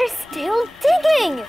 They're still digging!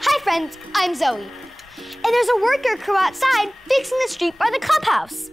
Hi, friends. I'm Zoe. And there's a worker crew outside fixing the street by the clubhouse.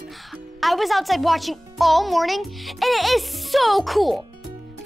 I was outside watching all morning, and it is so cool.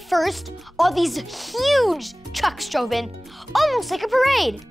First, all these huge trucks drove in, almost like a parade.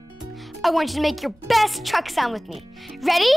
I want you to make your best truck sound with me. Ready?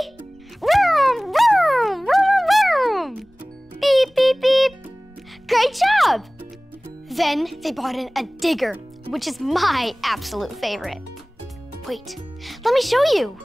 Vroom, vroom, vroom, vroom. Beep, beep, beep. Great job! Then they brought in a digger, which is my absolute favorite. Wait, let me show you.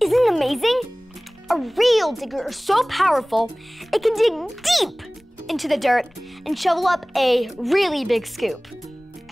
Isn't it amazing? A real digger is so powerful, it can dig deep into the dirt and shovel up a really big scoop.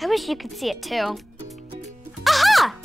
I wish you could see it too. Aha!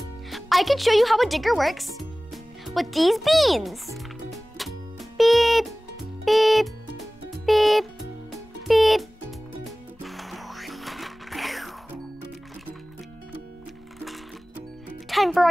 I can show you how a digger works with these beans.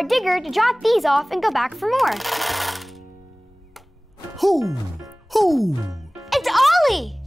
Our digger to drop these off and go back for more. Hoo! Hoo! It's Ollie!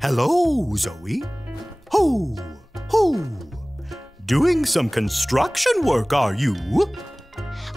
Hello, Zoe. Hoo! Hoo! Doing some construction work, are you?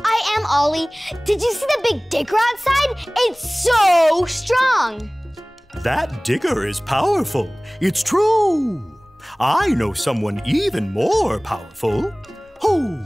I am Ollie. Did you see the big digger outside? It's so strong. That digger is powerful. It's true. I know someone even more powerful. Hoo!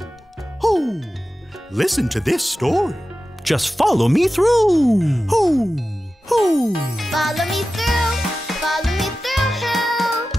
Hoo! Listen to this story. Just follow me through. Hoo! Hoo! Follow me through, follow me through hell.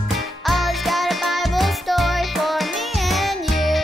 Ollie's got a Bible story for me and you.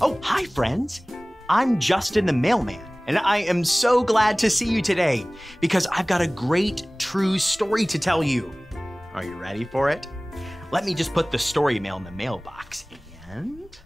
Oh, hi, friends. I'm Justin the mailman, and I am so glad to see you today because I've got a great true story to tell you. Are you ready for it? Let me just put the story mail in the mailbox and.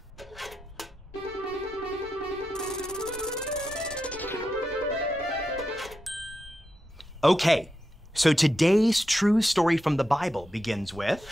Okay, so today's true story from the Bible begins with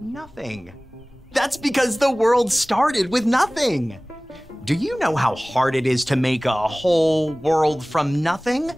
nothing. That's because the world started with nothing. Do you know how hard it is to make a whole world from nothing?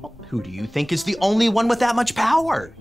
Well, who do you think is the only one with that much power?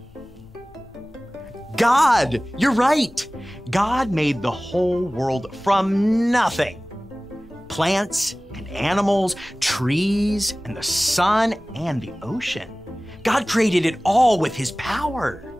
God! You're right! God made the whole world from nothing. Plants and animals, trees and the sun and the ocean. God created it all with his power.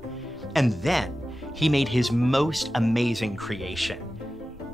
And then he made his most amazing creation.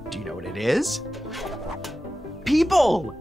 Do you know what it is? People!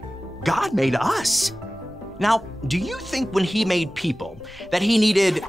God made us. Now, do you think when he made people that he needed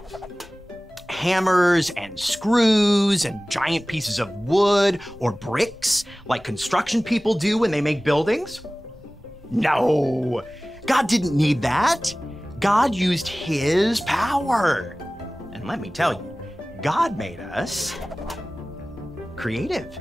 hammers and screws and giant pieces of wood or bricks like construction people do when they make buildings? No, God didn't need that. God used his power. And let me tell you, God made us creative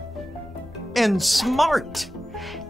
and smart.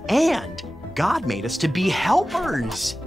And God made us to be helpers.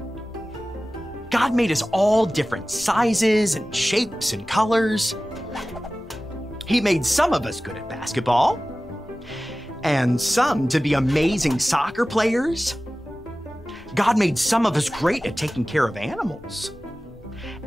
God made us all different sizes and shapes and colors. He made some of us good at basketball, and some to be amazing soccer players. God made some of us great at taking care of animals.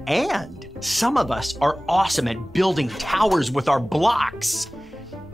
And some of us are awesome at building towers with our blocks.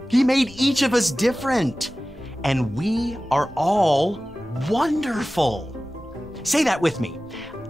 He made each of us different, and we are all wonderful. Say that with me.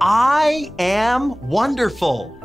I am wonderful.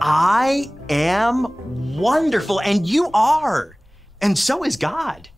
I am wonderful, and you are. And so is God.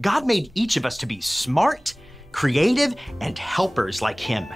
God made each of us to be smart, creative, and helpers like Him.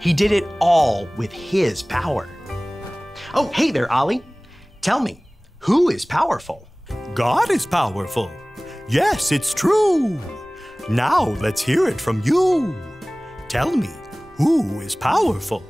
He did it all with His power. Oh, hey there, Ollie. Tell me, who is powerful? God is powerful. Yes, it's true. Now let's hear it from you. Tell me, who is powerful?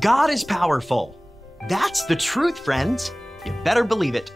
God is powerful. That's the truth, friends. You better believe it.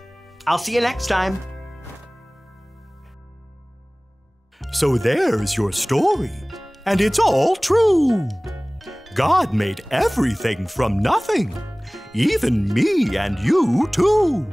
I'll see you next time. So there's your story. And it's all true. God made everything from nothing, even me and you, too.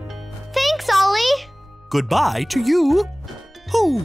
Thanks, Ollie. Goodbye to you. Hoo,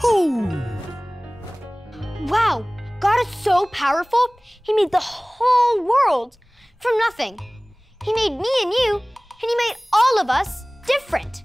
hoo. Wow, God is so powerful. He made the whole world from nothing. He made me and you, and He made all of us different.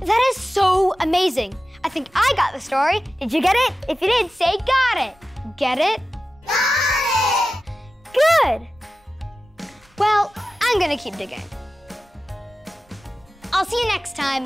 That is so amazing. I think I got the story. Did you get it? If you did, say got it. Get it? Got it! Good. Well, I'm gonna keep digging. I'll see you next time.